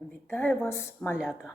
Вітаю вас, малята!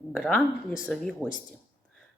Гра лісові гості.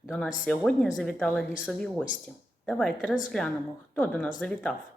До нас сьогодні завітали лісові гості. Давайте розглянемо, хто до нас завітав.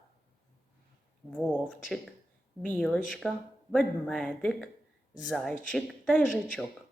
Вовчик, білочка, ведмедик, зайчик та їжачок.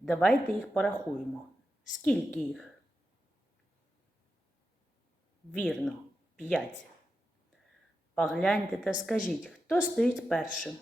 Давайте їх порахуємо. Скільки їх? Вірно, п'ять. Погляньте та скажіть, хто стоїть першим?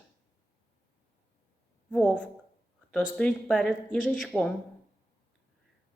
Вовк. Хто стоїть перед їжачком?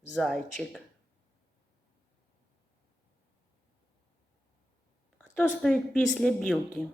Зайчик. Хто стоїть після білки?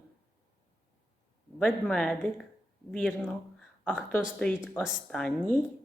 Ведмедик, вірно. А хто стоїть останній?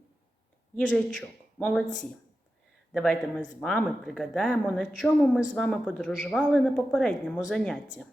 Їжачок. Молодці. Давайте ми з вами пригадаємо, на чому ми з вами подорожували на попередньому занятті.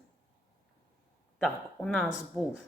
Так, у нас був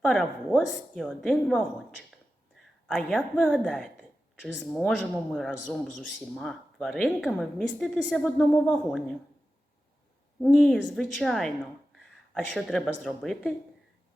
паровоз і один вагончик. А як ви гадаєте, чи зможемо ми разом з усіма тваринками вміститися в одному вагоні? Ні, звичайно. А що треба зробити?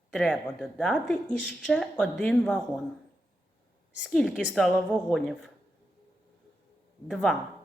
Треба додати іще один вагон. Скільки стало вагонів? Два.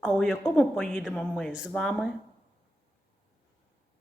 А у якому поїдемо ми з вами?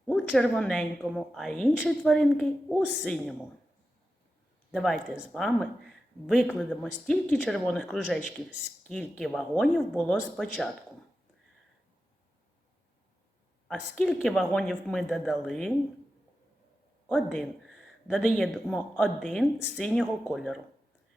У червоненькому, а інші тваринки у синьому. Давайте з вами викладемо стільки червоних кружечків, скільки вагонів було спочатку. А скільки вагонів ми додали? Один. Додаємо один синього кольору.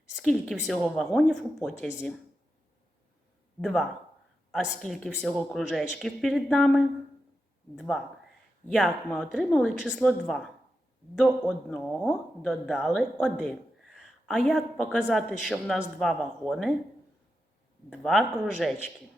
Скільки всього вагонів у потязі? Два. А скільки всього кружечків перед нами? Два. Як ми отримали число 2? До одного додали 1. А як показати, що в нас два вагони? Два кружечки.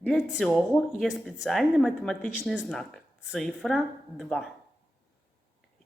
Для цього є спеціальний математичний знак цифра 2.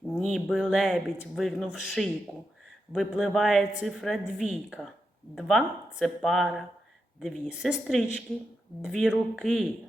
Ніби лебідь вигнув шийку, випливає цифра двійка. Два це пара, дві сестрички, дві руки,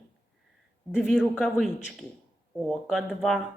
дві рукавички. Ока два.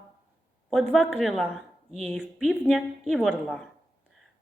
По два крила є і в півдня, і в орла.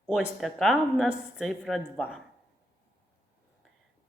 Ось така в нас цифра 2.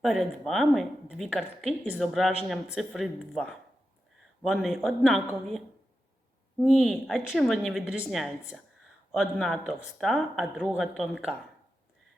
Перед вами дві картки із зображенням цифри 2. Вони однакові. Ні, а чим вони відрізняються? Одна товста, а друга тонка.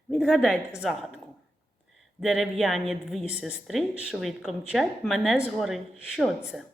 Відгадайте загадку. Дерев'яні дві сестри швидко мчать мене згори. Що це?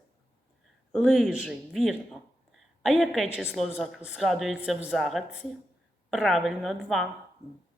Лижі, вірно. А яке число згадується в загадці? Правильно, два.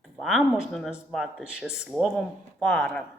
Два можна назвати ще словом пара.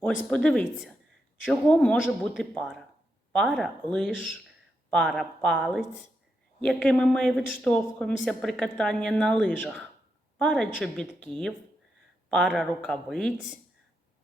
Ось подивіться, чого може бути пара. Пара лиж, пара палець, якими ми відштовхуємося при катанні на лижах, пара чобітків, пара рукавиць,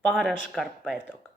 пара шкарпеток.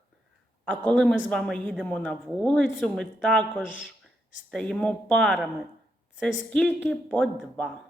А коли ми з вами їдемо на вулицю, ми також стаємо парами. Це скільки по два.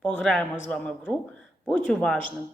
Пограємо з вами в гру, будь уважним.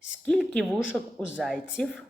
Скільки вушок у зайців?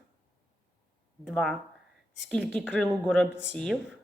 Два. Скільки крил у горобців?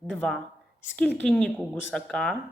Два. Скільки ніг у гусака?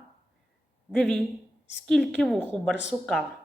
Дві. Скільки вух у барсука?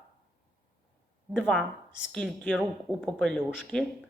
Два. Скільки рук у попелюшки?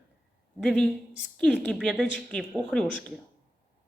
Дві. Скільки п'ятачків у хрюшки?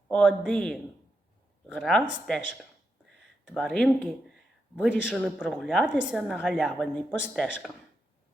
Один. Гра стежка. Тваринки вирішили прогулятися на галявині по стежкам.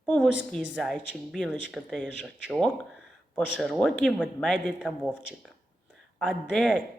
По вузький зайчик, білочка та їжачок, по широкій ведмеді та вовчик. А де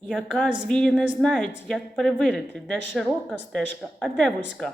яка звірі не знають, як перевірити, де широка стежка, а де вузька?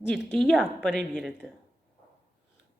Дітки, як перевірити?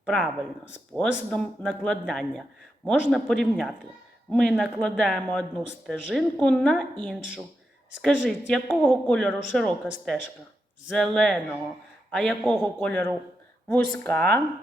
Правильно, способом накладання можна порівняти. Ми накладаємо одну стежинку на іншу. Скажіть, якого кольору широка стежка? Зеленого. А якого кольору вузька?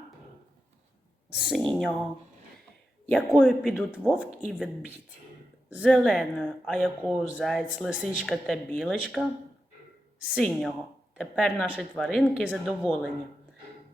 Синього. Якою підуть вовк і ведмідь? Зеленою. А якою заєць, лисичка та білочка? Синього. Тепер наші тваринки задоволені.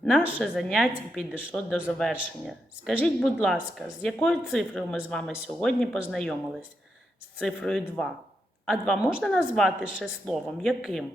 Наше заняття підійшло до завершення. Скажіть, будь ласка, з якою цифрою ми з вами сьогодні познайомились? З цифрою 2. А два можна назвати ще словом яким?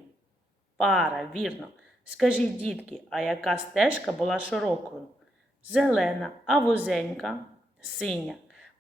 Пара, вірно. Скажіть, дітки, а яка стежка була широкою? Зелена, а вузенька, синя.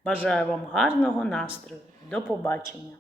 Бажаю вам гарного настрою. До побачення.